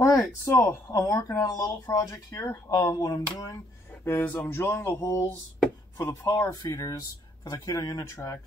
Alright, so I'm working on a little project here. Um, what I'm doing is I'm drilling the holes for the power feeders for the Kato Unitrack.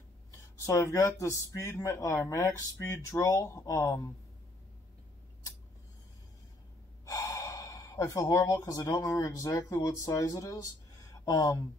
So I've got the speed uh, max speed drill. Um, I feel horrible because I don't remember exactly what size it is. Um,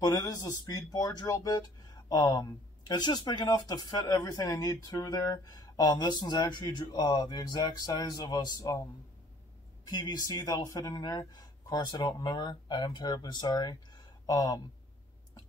but it is a speed bore drill bit. Um, it's just big enough to fit everything I need through there. Um, this one's actually uh, the exact size of a um, PVC that'll fit in there. Of course, I don't remember. I am terribly sorry. Um,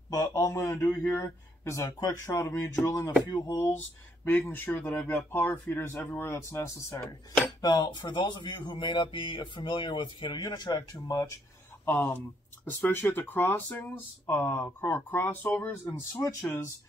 but all I'm going to do here is a quick shot of me drilling a few holes, making sure that I've got power feeders everywhere that's necessary. Now, for those of you who may not be familiar with Kato Unitrack too much, um, especially at the crossings, uh, or crossovers and switches,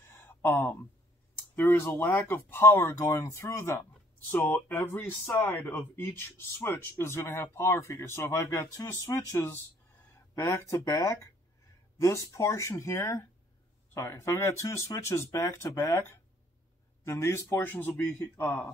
um, there is a lack of power going through them. So every side of each switch is going to have power feeders. So if I've got two switches back to back, this portion here, sorry, if I've got two switches back to back, then these portions will be uh,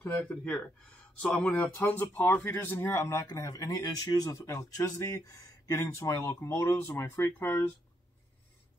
connected here. So I'm going to have tons of power feeders in here. I'm not going to have any issues with electricity getting to my locomotives or my freight cars.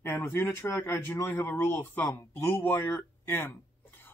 And with Unitrack, I generally have a rule of thumb, blue wire in.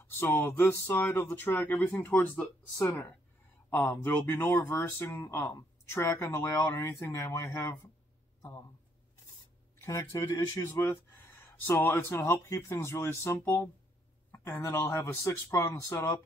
So this side of the track, everything towards the center. Um, there will be no reversing um, track on the layout or anything that I might have um, connectivity issues with. So it's going to help keep things really simple. And then I'll have a six-prong setup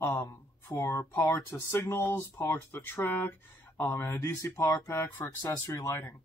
um, for power to signals, power to the track, um, and a DC power pack for accessory lighting.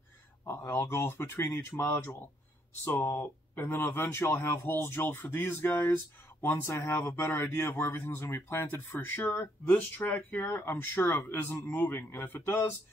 Uh, I'll go between each module. So, and then eventually I'll have holes drilled for these guys once I have a better idea of where everything's going to be planted for sure. This track here, I'm sure of, isn't moving. And if it does,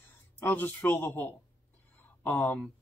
I'll just fill the hole. Um,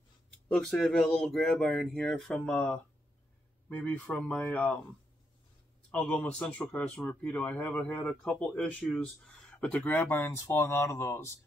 looks like I've got a little grab iron here from, uh, maybe from my, um, Algoma Central cars from Rapido. I have had a couple issues with the grab irons falling out of those.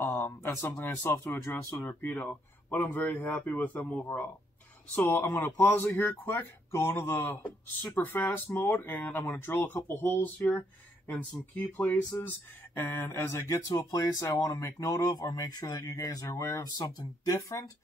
Um, that's something I still have to address with Rapido, but I'm very happy with them overall. So I'm going to pause it here quick, go into the super fast mode, and I'm going to drill a couple holes here in some key places. And as I get to a place I want to make note of or make sure that you guys are aware of something different,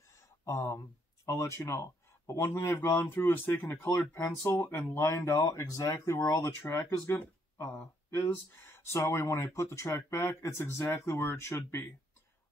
um, I'll let you know. But one thing I've gone through is taking a colored pencil and lined out exactly where all the track is good, uh, is. So that way when I put the track back, it's exactly where it should be.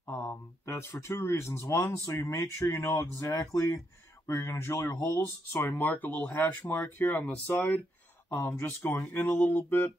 Um, that's for two reasons. One, so you make sure you know exactly where you're going to drill your holes. So I mark a little hash mark here on the side, um, just going in a little bit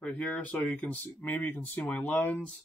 right here so you can see, maybe you can see my lines.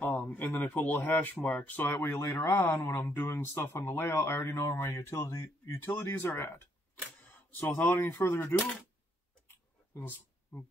Um, and then I put a little hash mark so that way later on when I'm doing stuff on the layout, I already know where my utility utilities are at. So without any further ado,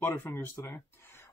butterfingers today.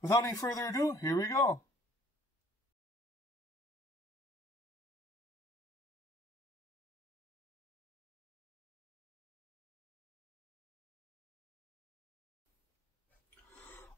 Without any further ado, here we go.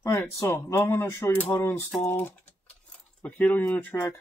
Alright, so now I'm going to show you how to install Kato Unitrack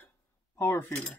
power feeder.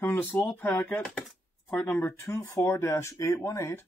Come in this little packet, part number 24-818.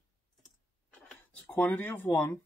It's a quantity of one.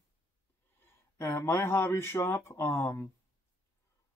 At my hobby shop, um,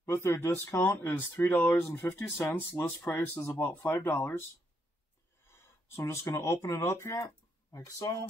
with their discount is $3.50. List price is about $5. So I'm just going to open it up here, like so.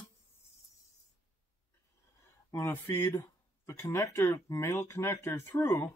I'm going to feed the connector, male connector through,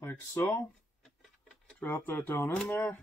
like so. Drop that down in there.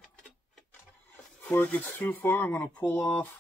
Before it gets too far, I'm going to pull off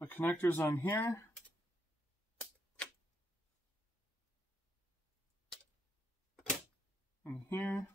the connectors on here. And here.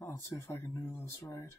Let's see if I can do this right.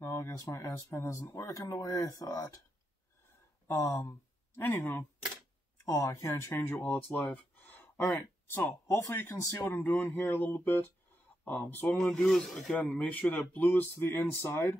Oh, I guess my S Pen isn't working the way I thought. Um, anywho. Oh, I can't change it while it's live. Alright, so hopefully you can see what I'm doing here a little bit. Um, so what I'm going to do is, again, make sure that blue is to the inside.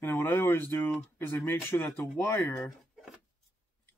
And then what I always do is I make sure that the wire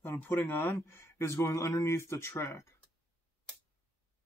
that I'm putting on is going underneath the track.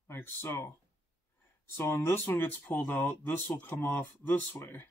Like so. So when this one gets pulled out, this will come off this way.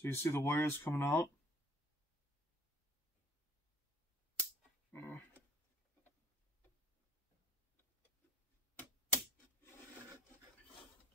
So you see the wires coming out.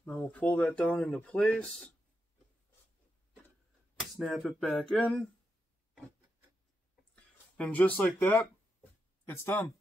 Now we'll pull that down into place. Snap it back in. And just like that, it's done.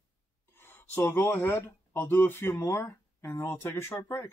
So I'll go ahead, I'll do a few more, and then we'll take a short break.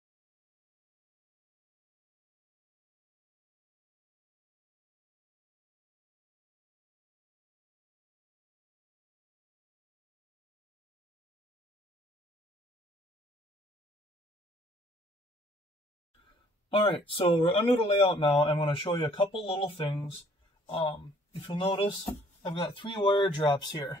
Alright, so we're under the layout now. I'm going to show you a couple little things. Um, if you'll notice, I've got three wire drops here.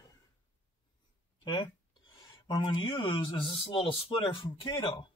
Okay? What I'm going to use is this little splitter from Kato.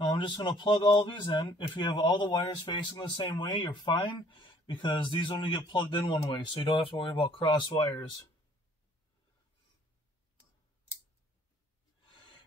Now I'm just going to plug all these in. If you have all the wires facing the same way, you're fine because these only get plugged in one way, so you don't have to worry about cross wires.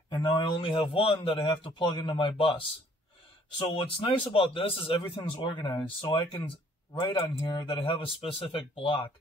And now I only have one that I have to plug into my bus. So what's nice about this is everything's organized. So I can write on here that I have a specific block.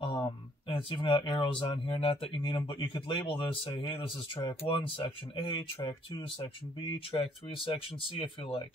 Um, and it's even got arrows on here, not that you need them, but you could label this, say, hey, this is track 1, section A, track 2, section B, track 3, section C, if you like.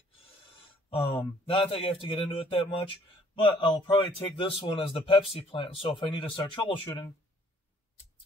Um, not that you have to get into it that much, but I'll probably take this one as the Pepsi plant. So if I need to start troubleshooting,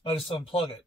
I just unplug it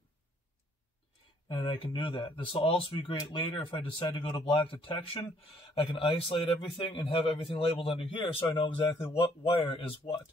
and I can do that. This will also be great later if I decide to go to block detection. I can isolate everything and have everything labeled under here so I know exactly what wire is what.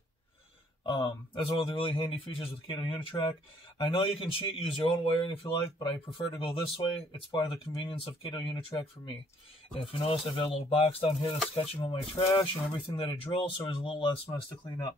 Um, that's one of the really handy features with Kato Unitrack. I know you can cheat, use your own wiring if you like, but I prefer to go this way. It's part of the convenience of Kato Unitrack for me. And if you notice, I've got a little box down here that's catching all my trash and everything that I drill, so there's a little less mess to clean up.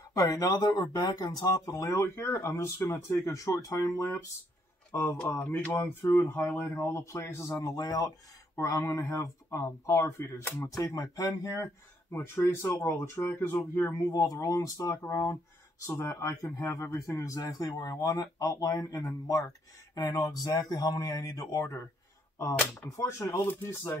Alright, now that we're back on top of the layout here, I'm just going to take a short time lapse of uh, me going through and highlighting all the places on the layout where I'm going to have um, power feeders. I'm going to take my pen here, I'm going to trace out where all the track is over here, move all the rolling stock around so that I can have everything exactly where I want it, outline, and then mark. And I know exactly how many I need to order. Um, unfortunately, all the pieces I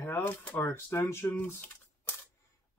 have are extensions,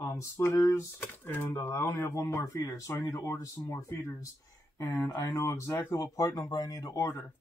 um, splitters, and uh, I only have one more feeder, so I need to order some more feeders. And I know exactly what part number I need to order.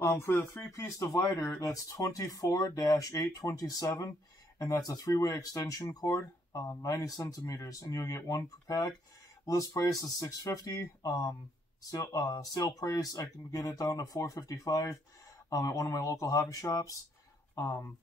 Um, for the three-piece divider, that's 24-827, and that's a three-way extension cord, um, 90 centimeters, and you'll get one per pack. List price is 650. Um, sale, uh, sale price, I can get it down to 455 um, at one of my local hobby shops. Um,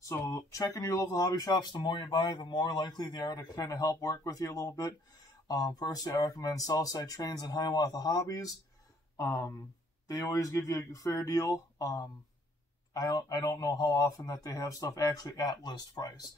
so check in your local hobby shops. The more you buy, the more likely they are to kind of help work with you a little bit. Um, personally, I recommend Southside Trains and Hiawatha Hobbies. Um, they always give you a fair deal. Um, I don't, I don't know how often that they have stuff actually at list price.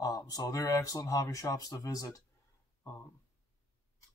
Um, so they're excellent hobby shops to visit. Um,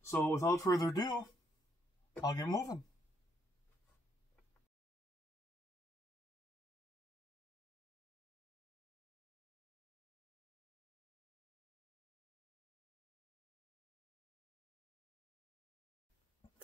so without further ado, I'll get moving.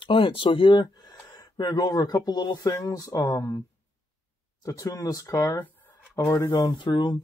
Alright, so here we're going to go over a couple little things um, to tune this car. I've already gone through,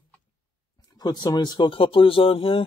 put some of these scale couplers on here,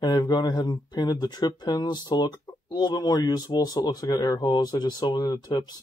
and I've gone ahead and painted the trip pins to look a little bit more usable, so it looks like an air hose. I just silvered the tips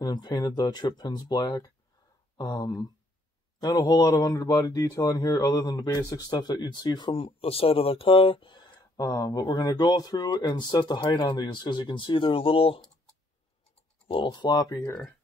and then painted the trip pins black. Um, not a whole lot of underbody detail in here other than the basic stuff that you'd see from the side of the car. Um, but we're going to go through and set the height on these because you can see they're a little little floppy here.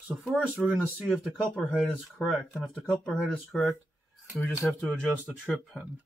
So first we're going to see if the coupler height is correct. And if the coupler height is correct, we just have to adjust the trip pin.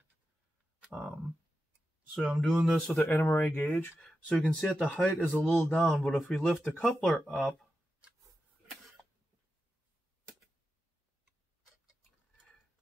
Um, so I'm doing this with the NMRA gauge. So you can see that the height is a little down, but if we lift the coupler up,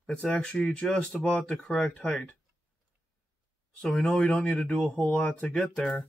it's actually just about the correct height. So we know we don't need to do a whole lot to get there.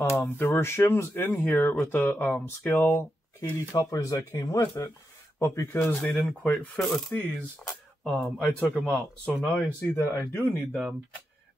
Um, there were shims in here with the um, scale KD couplers that came with it, but because they didn't quite fit with these, um, I took them out. So now you see that I do need them,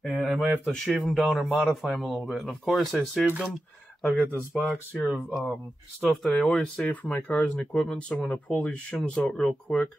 and I might have to shave them down or modify them a little bit. And of course, I saved them. I've got this box here of um, stuff that I always save for my cars and equipment, so I'm going to pull these shims out real quick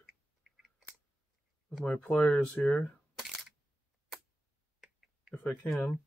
with my pliers here. if I can.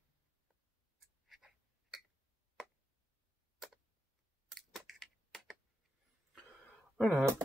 Why not?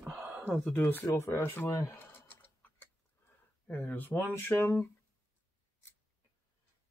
I'll have to do this the old-fashioned way. Okay, there's one shim.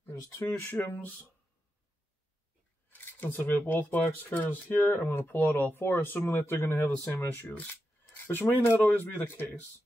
There's two shims. Since I've got both box cars here, I'm going to pull out all four, assuming that they're going to have the same issues. Which may not always be the case.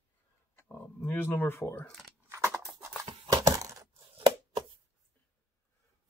Um, number four.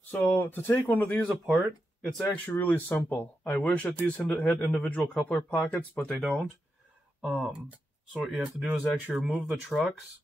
So to take one of these apart, it's actually really simple. I wish that these had individual coupler pockets, but they don't. Um, so what you have to do is actually remove the trucks.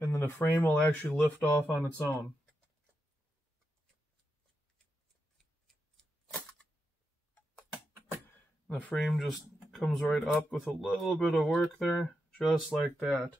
And then the frame will actually lift off on its own. The frame just comes right up with a little bit of work there, just like that.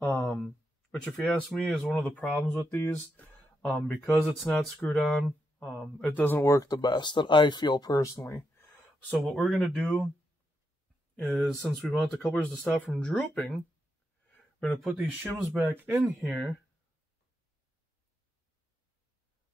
Um, which if you ask me is one of the problems with these. Um, because it's not screwed on, um, it doesn't work the best that I feel personally. So what we're going to do is, since we want the couplers to stop from drooping, we're going to put these shims back in here,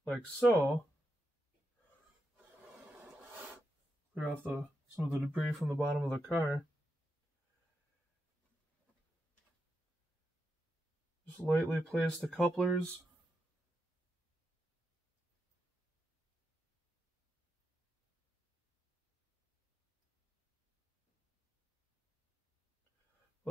like so. Clear off the, some of the debris from the bottom of the car. Just lightly place the couplers.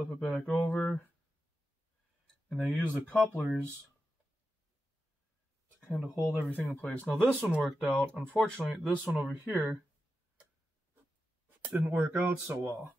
Flip it back over. And I use the couplers to kind of hold everything in place. Now this one worked out. Unfortunately, this one over here didn't work out so well.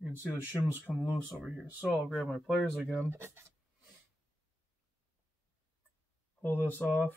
You can see the shims come loose over here. So I'll grab my pliers again. Pull this off.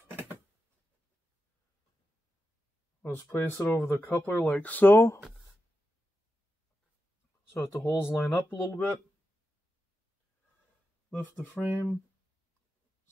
Let's place it over the coupler like so. So that the holes line up a little bit. Lift the frame,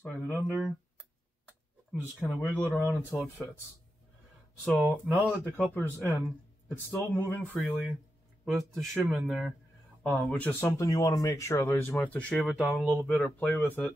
slide it under, and just kind of wiggle it around until it fits. So now that the coupler's in, it's still moving freely with the shim in there, um, which is something you want to make sure, otherwise you might have to shave it down a little bit or play with it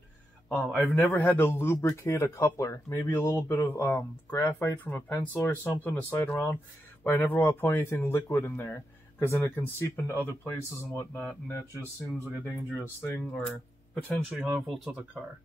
um, I've never had to lubricate a coupler. Maybe a little bit of um, graphite from a pencil or something to slide around, but I never want to put anything liquid in there because then it can seep into other places and whatnot, and that just seems like a dangerous thing or potentially harmful to the car.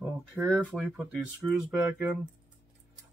I'll carefully put these screws back in.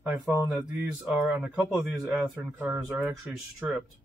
I found that these are, on a couple of these Athearn cars, are actually stripped.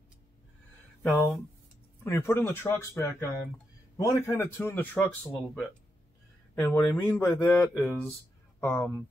Now, when you're putting the trucks back on, you want to kind of tune the trucks a little bit. And what I mean by that is um,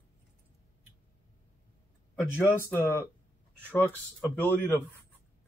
adjust the truck's ability to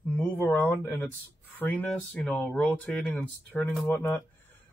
move around and its freeness, you know, rotating and turning and whatnot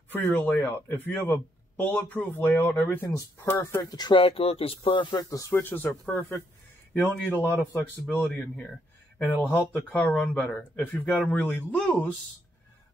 for your layout. If you have a bulletproof layout everything's perfect, the track work is perfect, the switches are perfect, you don't need a lot of flexibility in here. And it'll help the car run better. If you've got them really loose,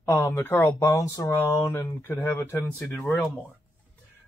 um, the car will bounce around and could have a tendency to derail more.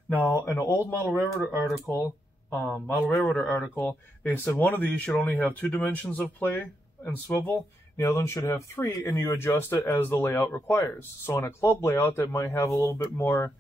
Now, in an old model railroader article, um, model railroader article, they said one of these should only have two dimensions of play and swivel, the other one should have three, and you adjust it as the layout requires. So on a club layout that might have a little bit more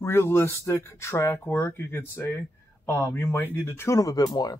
realistic track work, you could say, um, you might need to tune them a bit more.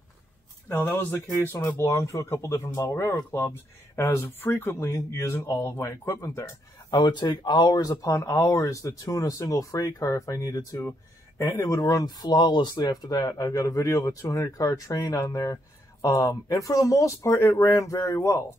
Now that was the case when I belonged to a couple different model railroad clubs, and I was frequently using all of my equipment there. I would take hours upon hours to tune a single freight car if I needed to, and it would run flawlessly after that. I've got a video of a 200 car train on there, um, and for the most part, it ran very well,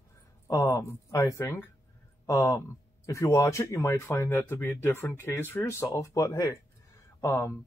um, I think. Um, if you watch it, you might find that to be a different case for yourself, but hey. Um,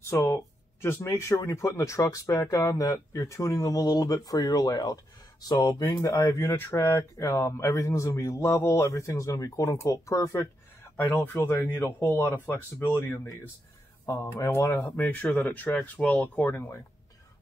so just make sure when you're putting the trucks back on that you're tuning them a little bit for your layout. So being that I have Unitrack, um, everything's going to be level, everything's going to be quote unquote perfect. I don't feel that I need a whole lot of flexibility in these. Um, I want to make sure that it tracks well accordingly.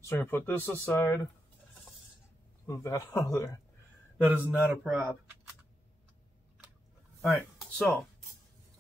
So I'm going to put this aside, move that out of there. That is not a prop. Alright, so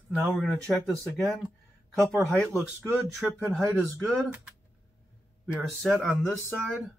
now we're going to check this again. Coupler height looks good, trip pin height is good. We are set on this side.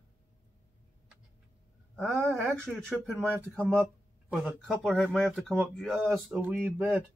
Uh, actually, a trip pin might have to come up, or the coupler height might have to come up just a wee bit.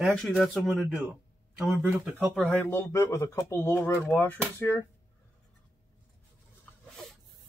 Actually, that's what I'm going to do. I'm going to bring up the coupler height a little bit with a couple little red washers here.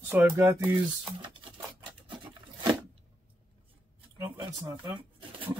So I've got these. Oh, that's not them.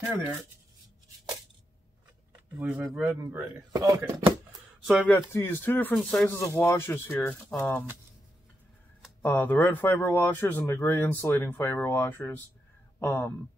Here they are. I believe I've red and gray. Okay. So I've got these two different sizes of washers here. Um, uh, the red fiber washers and the gray insulating fiber washers. Um,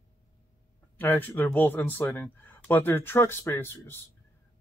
actually, they're both insulating, but they're truck spacers.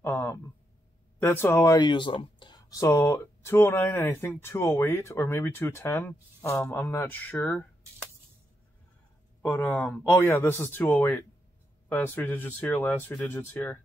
Um, that's how I use them. So 209 and I think 208 or maybe 210. Um, I'm not sure. But, um, oh yeah, this is 208. Last three digits here, last three digits here.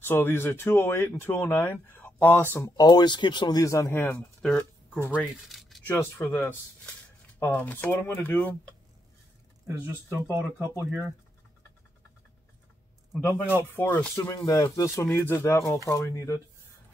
So these are 208 and 209. Awesome. Always keep some of these on hand. They're great just for this. Um, so what I'm going to do is just dump out a couple here. I'm dumping out four, assuming that if this one needs it, that one will probably need it.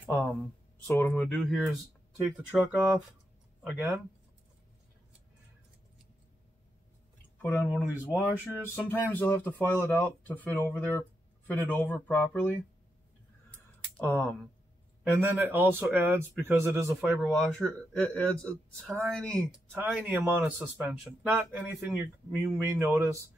Um, so what I'm going to do here is take the truck off again. Put on one of these washers. Sometimes you'll have to file it out to fit over there, fit it over properly. Um, and then it also adds, because it is a fiber washer, it adds a tiny, tiny amount of suspension. Not anything you, you may notice,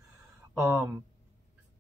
um,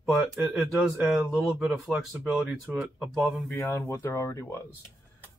but it, it does add a little bit of flexibility to it above and beyond what there already was.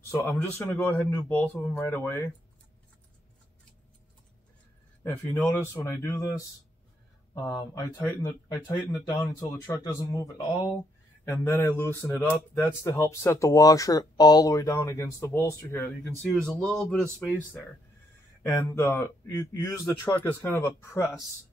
So I'm just going to go ahead and do both of them right away. If you notice when I do this, um, I tighten it I tighten it down until the truck doesn't move at all, and then I loosen it up. That's to help set the washer all the way down against the bolster here. You can see there's a little bit of space there. And uh, you use the truck as kind of a press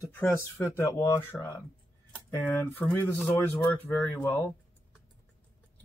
to press fit that washer on. And for me, this has always worked very well.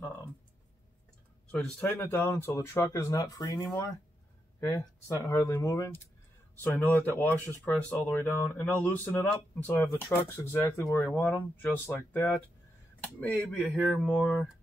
Um, so I just tighten it down until the truck is not free anymore. Okay, it's not hardly moving. So I know that that washer's pressed all the way down. And I'll loosen it up until I have the trucks exactly where I want them, just like that. Maybe a hair more,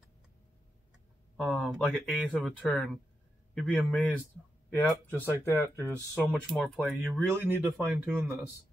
um, like an eighth of a turn. You'd be amazed. Yep, just like that. There's so much more play. You really need to fine tune this.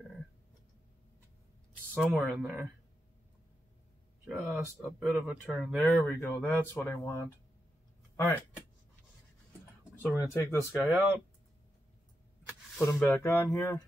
Okay. Somewhere in there. Just a bit of a turn. There we go. That's what I want. All right. So we're going to take this guy out, put him back on here.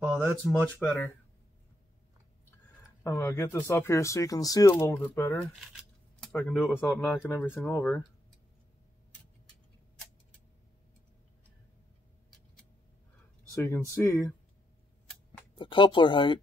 Oh, that's much better. I'm going to get this up here so you can see a little bit better. If I can do it without knocking everything over. So you can see the coupler height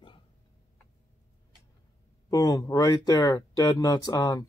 Boom, right there, dead nuts on.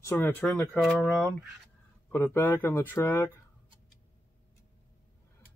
So we're going to turn the car around, put it back on the track.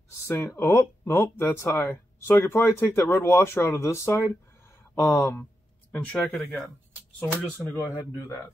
Same, oh, nope, that's high. So I could probably take that red washer out of this side um, and check it again. So we're just going to go ahead and do that.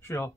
Shell.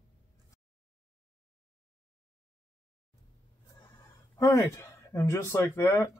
All right, and just like that,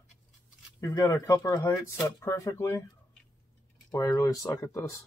We've got our coupler height set perfectly. Boy, I really suck at this.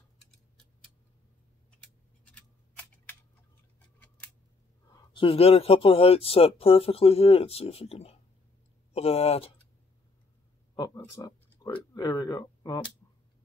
So we've got our coupler height set perfectly here. Let's see if we can look at that. Oh, that's not quite. There we go.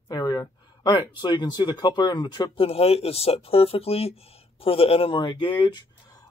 There we are. All right, so you can see the coupler and the trip pin height is set perfectly per the NMRA gauge.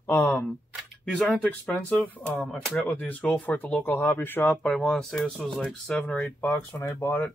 Um, these aren't expensive. Um, I forget what these go for at the local hobby shop, but I want to say this was like seven or eight bucks when I bought it.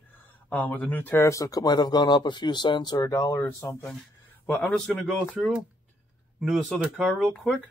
Um, with the new tariffs, it might have gone up a few cents or a dollar or something. But I'm just going to go through do this other car real quick,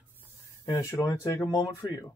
and it should only take a moment for you.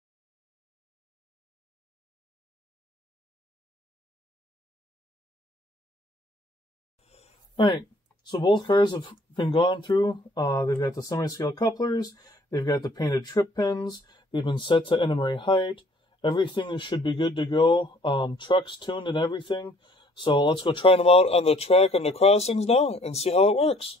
Alright, so both cars have been gone through. Uh, they've got the semi-scale couplers, they've got the painted trip pins, they've been set to NMRA height. Everything should be good to go. Um, trucks tuned and everything. So let's go try them out on the track and the crossings now and see how it works.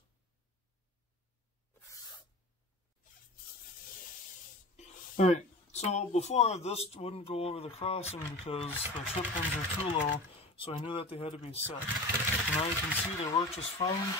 Alright, So before, this wouldn't go over the crossing because the trip pins are too low, so I knew that they had to be set. Now you can see they work just fine.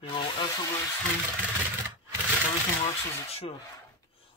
They roll effortlessly. Everything works as it should.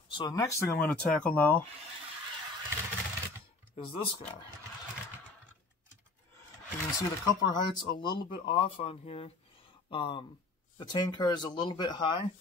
So the next thing I'm going to tackle now is this guy. You can see the coupler height's a little bit off on here. Um, the tank car is a little bit high.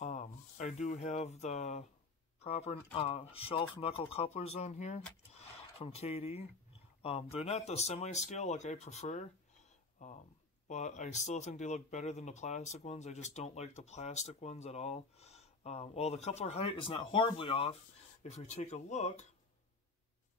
Um, I do have the proper uh, shelf knuckle couplers on here from KD. Um, they're not the semi-scale like I prefer, um, but I still think they look better than the plastic ones. I just don't like the plastic ones at all. Um, while the coupler height is not horribly off, if we take a look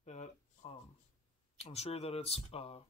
at, um, I'm sure that it's uh,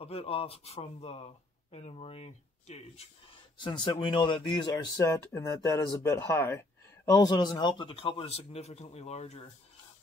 a bit off from the NMRA gauge, since that we know that these are set and that that is a bit high. It also doesn't help that the coupler is significantly larger.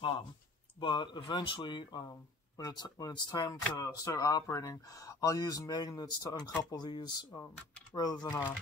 Um, but eventually, um, when it's when it's time to start operating, I'll use magnets to uncouple these um, rather than a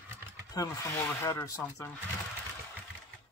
pin from overhead or something.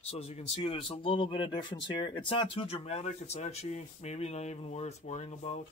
So as you can see, there's a little bit of difference here. It's not too dramatic. It's actually maybe not even worth worrying about.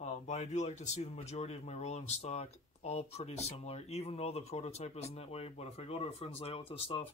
Um, but I do like to see the majority of my rolling stock all pretty similar, even though the prototype isn't that way. But if I go to a friend's layout with this stuff,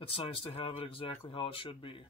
it's nice to have it exactly how it should be.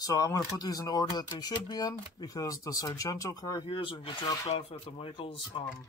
So I'm going to put these in the order that they should be in because the Sargento car here is going to get dropped off at the Michaels um,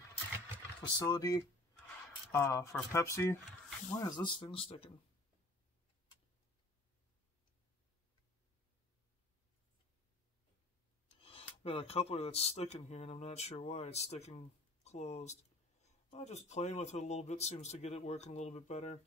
facility uh, for Pepsi. Why is this thing sticking? Got a coupler that's sticking here and I'm not sure why it's sticking closed. Uh, just playing with it a little bit seems to get it working a little bit better.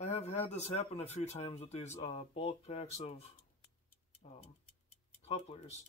I have had this happen a few times with these uh, bulk packs of um, couplers.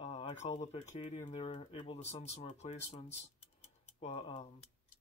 Uh, I called up and they were able to send some replacements. But um,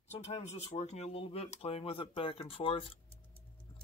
sometimes just working a little bit, playing with it back and forth,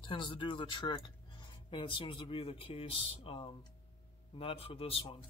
tends to do the trick. And it seems to be the case, um, not for this one.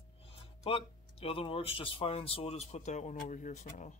But the other one works just fine, so we'll just put that one over here for now.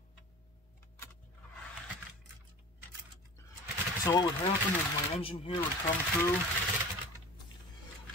So what would happen is my engine here would come through,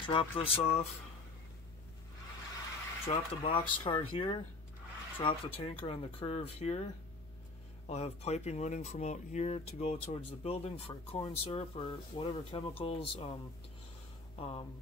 drop this off, drop the box car here, drop the tanker on the curve here. I'll have piping running from out here to go towards the building for corn syrup or whatever chemicals um, um,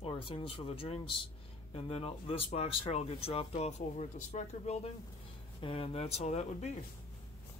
or things for the drinks. And then I'll, this box car will get dropped off over at the Sprecher building, and that's how that would be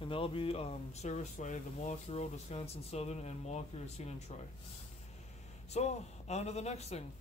and that'll be um, serviced by the Milwaukee Road, Wisconsin Southern, and Milwaukee, Racine, and Troy. So, on to the next thing.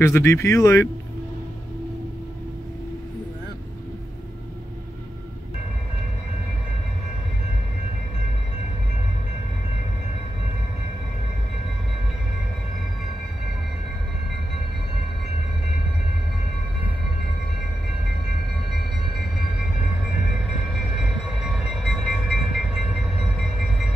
Here's the DPU light.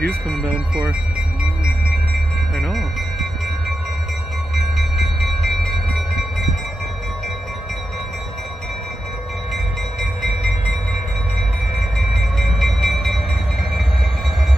He's coming down for. I know.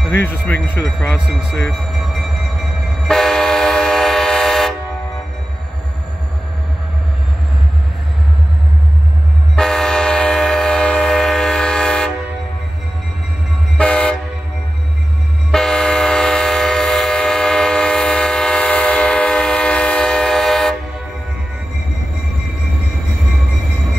I think he's just making sure the crossing's safe.